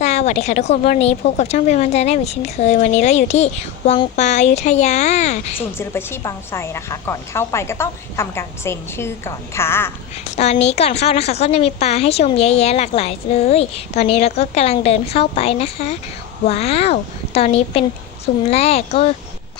สวัสดีค่ะทุกคนวันนี้พบกับช่องเป็นวันใจได้อีกเช่นเคย วันนี้เราอยู่ที่วังปลาอยุธยาศูนย์ศิลปาชีพบางไทรนะคะ ก่อนเข้าไปก็ต้องทำการเซ็นชื่อก่อนค่ะ ตอนนี้ก่อนเข้านะคะ ก็จะมีปลาให้ชมเยอะแยะหลากหลายเลย ตอนนี้เราก็กำลังเดินเข้าไปนะคะ ว้าว ตอนนี้เป็นซุ้มแรกก็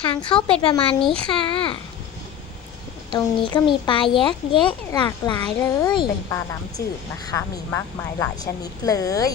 ทางเข้าเป็นประมาณนี้ค่ะ ตรงนี้ก็มีปลาแยะแยะหลากหลายเลย เป็นปลาน้ำจืดนะคะ มีมากมายหลายชนิดเลย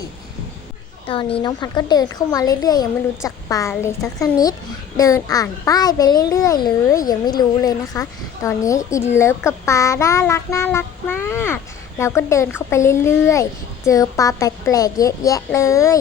ตอนนี้น้องพันธ์ก็เดินเข้ามาเรื่อยๆ ยังไม่รู้จักปลาเลยสักชนิด เดินอ่านป้ายไปเรื่อย ๆ เลย ยังไม่รู้เลยนะคะ ตอนนี้อินเลิฟกับปลาน่ารักน่ารักมากเราก็เดินเข้าไปเรื่อยๆ เจอปลาแปลกๆเยอะแยะเลย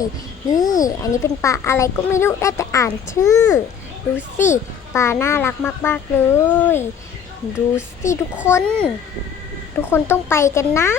นี่อันนี้เป็นปลาอะไรก็ไม่รู้ได้แต่อ่านชื่อ ดูสิปลาน่ารักมากๆเลย ดูสิทุกคน ทุกคนต้องไปกันนะ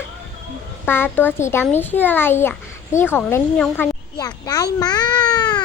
ปลาตัวสีดำนี่ชื่ออะไรอะ นี่ของเล่นที่น้องพันธ์ อยากได้มาก